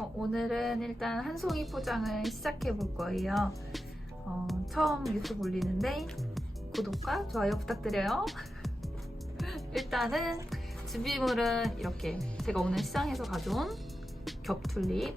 어, 오늘은 일단 한 송이 포장을 시작해 볼 거예요. 어, 처음 유튜브 올리는데 구독과 좋아요 부탁드려요. 일단은 준비물은 이렇게 제가 오늘 시장에서 가져온 겹툴립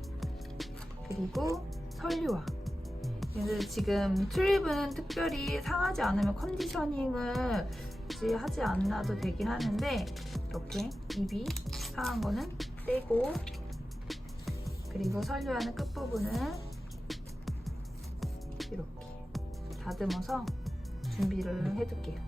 그리고 설유화 그래서 지금 튤립은 특별히 상하지 않으면 컨디셔닝을 하지 않아도 되긴 하는데 이렇게 잎이 상한 거는 떼고 그리고 설류하는 끝부분을 이렇게 다듬어서 준비를 해둘게요.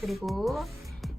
그리고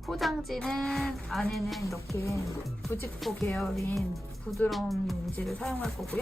포장지는 안에는 이렇게 부직포 계열인 부드러운 용지를 사용할 거고요.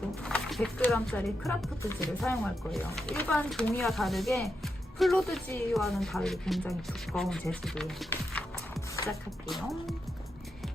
그리고 100g짜리 크라프트지를 사용할 거예요. 일반 종이와 다르게 플로드지와는 다르게 굉장히 두꺼운 제습이에요. 시작할게요.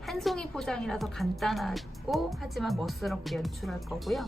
한 송이 포장이라서 간단하고 하지만 멋스럽게 연출할 거고요.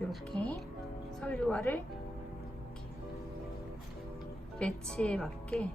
이렇게 설유화를 매치에 맞게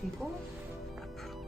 그리고 앞으로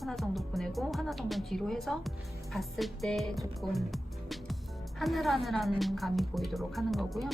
하나 정도 보내고 하나 정도 뒤로 해서 봤을 때 조금 하늘하늘한 감이 보이도록 하는 거고요.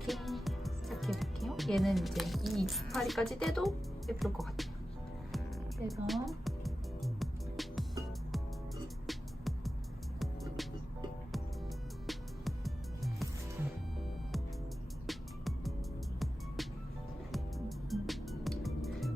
이렇게 시작해 볼게요. 얘는 이제 이 이파리까지 떼도 예쁠 것 같아요. 그래서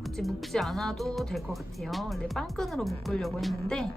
굳이 묶지 않아도 될 것 같아요. 원래 빵끈으로 묶으려고 했는데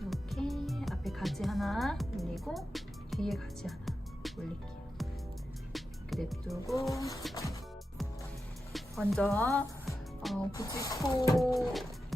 이렇게 앞에 가지 하나 올리고 뒤에 가지 하나 올릴게요. 이렇게 냅두고 먼저 어,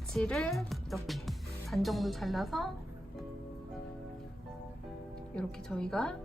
부직포지를 이렇게 반 정도 잘라서 이렇게 저희가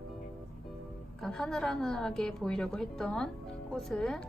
약간 하늘하늘하게 보이려고 했던 꽃을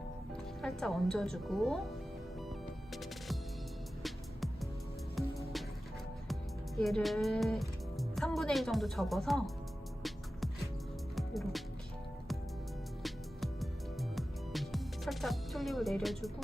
살짝 얹어주고 얘를 3분의 1 정도 접어서 이렇게 살짝 튤립을 내려주고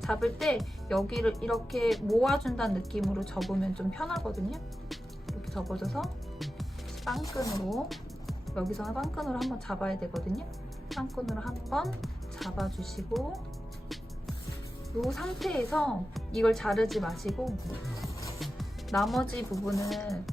잡을 때 여기를 이렇게 모아준다는 느낌으로 접으면 좀 편하거든요. 이렇게 접어줘서 빵끈으로 여기서 빵끈으로 한번 잡아야 되거든요. 빵끈으로 한번 잡아주시고 이 상태에서 이걸 자르지 마시고 나머지 부분은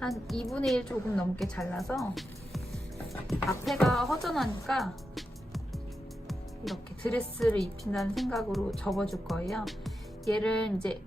한 2분의 1 조금 넘게 잘라서 앞에가 허전하니까 이렇게 드레스를 입힌다는 생각으로 접어줄 거예요. 얘를 이제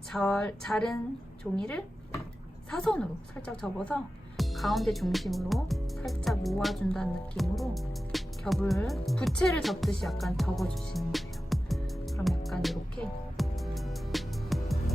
잘, 자른 종이를 사선으로 살짝 접어서 가운데 중심으로 살짝 모아준다는 느낌으로 겹을 부채를 접듯이 약간 접어주시는 거예요. 그럼 약간 이렇게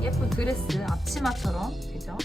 예쁜 드레스 앞치마처럼 되죠?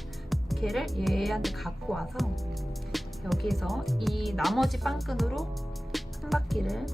걔를 얘한테 갖고 와서 여기에서 이 나머지 빵끈으로 한 바퀴를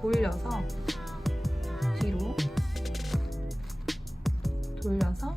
돌려서 뒤로 돌려서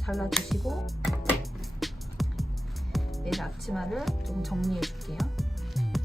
잘라주시고 얘 앞치마를 좀 정리해 줄게요.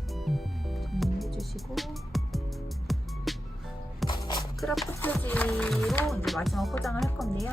정리해 주시고 크라프트지로 이제 마지막 포장을 할 건데요.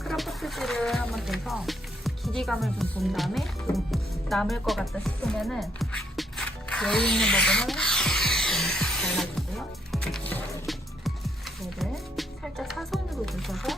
크라프트지를 한번 대서 길이감을 좀 본 다음에 좀 남을 것 같다 싶으면은 여유 있는 부분을 좀 잘라주고요. 얘를 살짝 사선으로 드셔서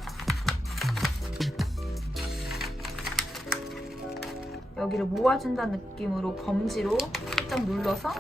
여기를 모아준다는 느낌으로 검지로 살짝 눌러서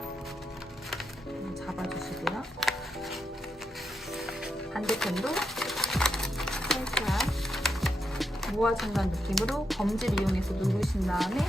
잡아주시고요. 반대편도 살짝 모아준다는 느낌으로 검지를 이용해서 누르신 다음에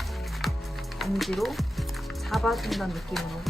검지로 잡아준다는 느낌으로.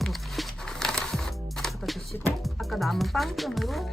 이렇게 잡아주시고 아까 남은 빵끈으로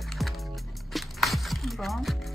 한번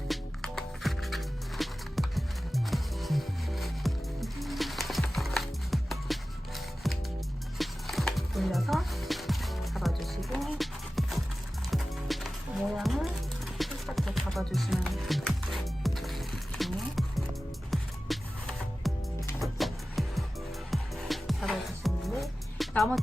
나머지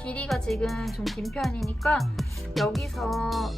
길이가 지금 좀 긴 편이니까 여기서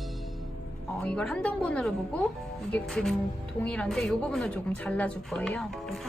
어, 이걸 한 등분으로 보고 이게 지금 동일한데 이 부분을 조금 잘라줄 거예요. 그래서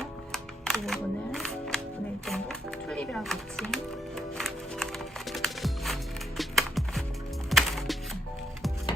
이 부분을 분의 1 정도 튤립이랑 같이.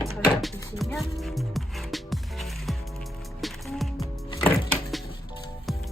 잘라주시면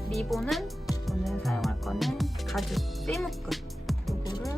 리본은 오늘 사용할 거는 가죽 세무끝 요거를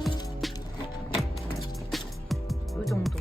요 정도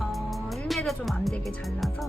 어, 1m 좀 안 되게 잘라서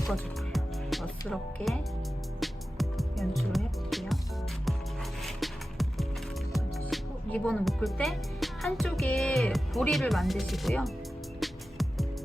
묶어줄 거예요. 멋스럽게 연출을 해볼게요. 리본을 묶을 때 한쪽에 고리를 만드시고요.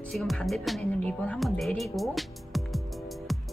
지금 반대편에 있는 리본 한번 내리고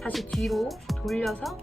다시 뒤로 돌려서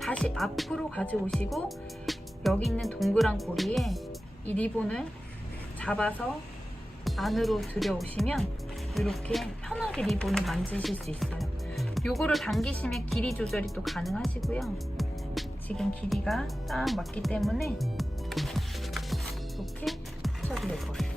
다시 앞으로 가져오시고 여기 있는 동그란 고리에 이 리본을 잡아서 안으로 들여오시면 이렇게 편하게 리본을 만드실 수 있어요. 요거를 당기시면 길이 조절이 또 가능하시고요. 지금 길이가 딱 맞기 때문에 이렇게 붙여줄 거예요.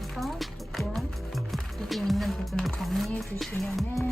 그래서 조금 여기 있는 부분을 정리해 주시면은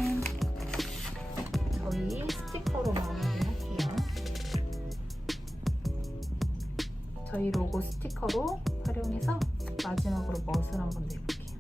저희 로고 스티커로 활용해서 마지막으로 멋을 한번 내볼게요.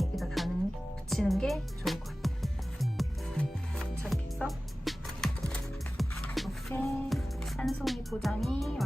여기다 다는 붙이는 게 좋을 것 같아요. 도착해서 이렇게 한 송이 포장이